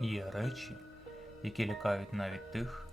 Є речі, які лякають навіть тих,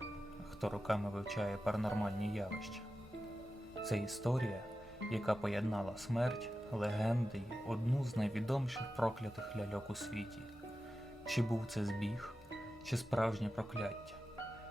хто роками вивчає паранормальні явища. Це історія, яка поєднала смерть, легенди й одну з найвідоміших проклятих ляльок у світі. Чи був це збіг, чи справжнє прокляття?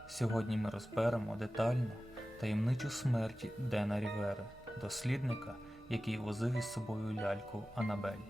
Сьогодні ми розберемо детально таємничу смерті Дена Рівери, дослідника, який возив із собою ляльку Анабель.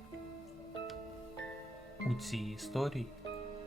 У цій історії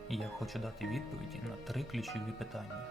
я хочу дати відповіді на три ключові питання: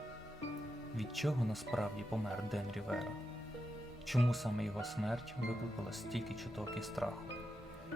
від чого насправді помер Ден Рівера? Чому саме його смерть викликала стільки чуток і страху?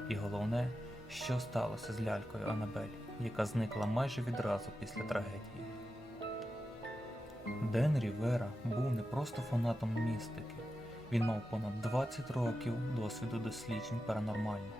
І головне, що сталося з лялькою Анабель, яка зникла майже відразу після трагедії. Ден Рівера був не просто фанатом містики, він мав понад 20 років досвіду досліджень паранормального,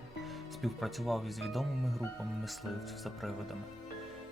співпрацював із відомими групами мисливців за привидами.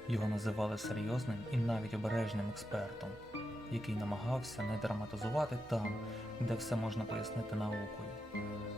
Його називали серйозним і навіть обережним експертом, який намагався не драматизувати там, де все можна пояснити наукою.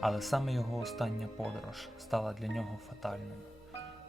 Але саме його остання подорож стала для нього фатальною.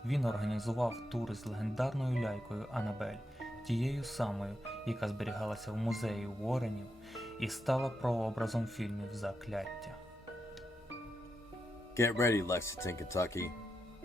Він організував тур з легендарною лялькою Анабель, тією самою, яка зберігалася в музеї Уорренів і стала прообразом фільмів Закляття. Get ready, Lexington, Kentucky.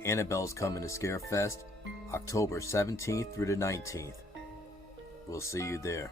Annabelle's coming to Scarefest October 17th through the 19th. We'll see you there.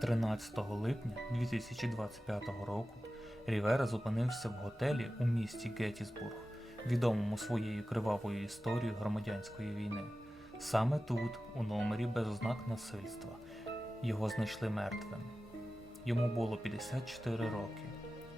13 липня 2025 року Рівера зупинився в готелі у місті Геттісбург, відомому своєю кривавою історією громадянської війни. Саме тут, у номері без ознак насильства, його знайшли мертвим. Йому було 54 роки.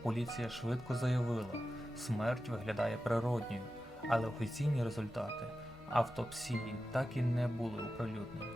Поліція швидко заявила, смерть виглядає природньою, але офіційні результати автопсії так і не були оприлюднені.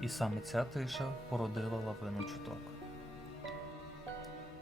І саме ця тиша породила лавину чуток.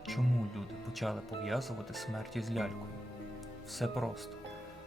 Чому люди почали пов'язувати смерті з лялькою? Все просто.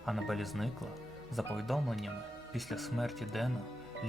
Анабель зникла, за повідомленнями, після смерті Дена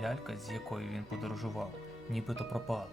лялька, з якою він подорожував, нібито пропала.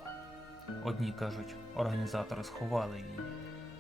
Одні кажуть, організатори сховали її,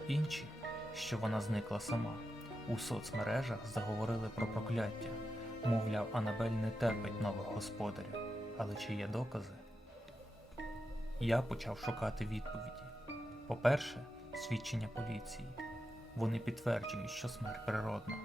інші, що вона зникла сама. У соцмережах заговорили про прокляття. Мовляв, Анабель не терпить нових господарів. Але чи є докази? Я почав шукати відповіді. По-перше, свідчення поліції. Вони підтверджують, що смерть природна,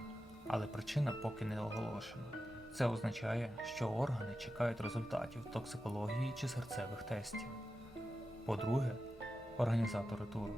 але причина поки не оголошена. Це означає, що органи чекають результатів токсикології чи серцевих тестів. По-друге, організатори туру.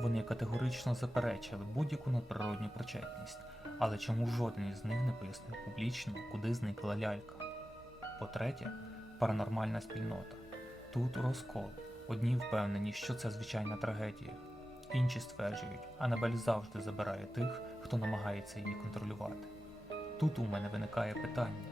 Вони категорично заперечили будь-яку надприродню причетність, але чому жоден із них не пояснив публічно, куди зникла лялька. По-третє, паранормальна спільнота. Тут розкол. Одні впевнені, що це звичайна трагедія. Інші стверджують, Анабель завжди забирає тих, хто намагається її контролювати. Тут у мене виникає питання: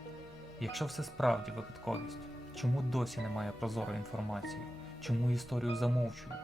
якщо все справді випадковість, чому досі немає прозорої інформації, чому історію замовчують?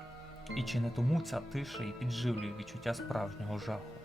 І чи не тому ця тиша і підживлює відчуття справжнього жаху?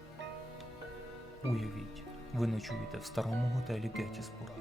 Уявіть, ви ночуєте в старому готелі Геттісбурга.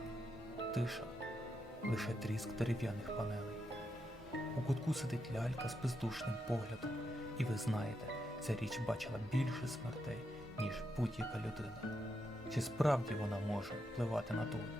Тиша, лише тріск дерев'яних панелей. У кутку сидить лялька з бездушним поглядом, і ви знаєте, ця річ бачила більше смертей, ніж будь-яка людина. Чи справді вона може впливати на долю?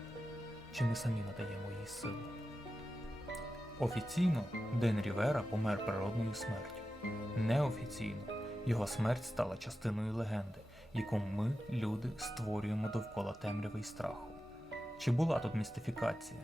Чи ми самі надаємо їй силу? Офіційно Ден Рівера помер природною смертю. Неофіційно його смерть стала частиною легенди, яку ми, люди, створюємо довкола темряви й страху. Чи була тут містифікація?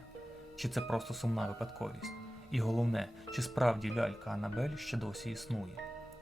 Чи це просто сумна випадковість? І головне, чи справді лялька Анабель ще досі існує?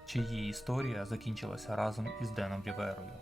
Чи її історія закінчилася разом із Деном Ріверою?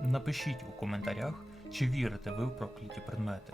Напишіть у коментарях, чи вірите ви в прокляті предмети,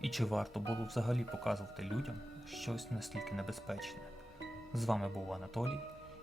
і чи варто було взагалі показувати людям щось настільки небезпечне. З вами був Анатолій.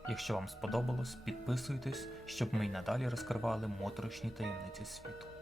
Якщо вам сподобалось, підписуйтесь, щоб ми й надалі розкривали моторошні таємниці світу.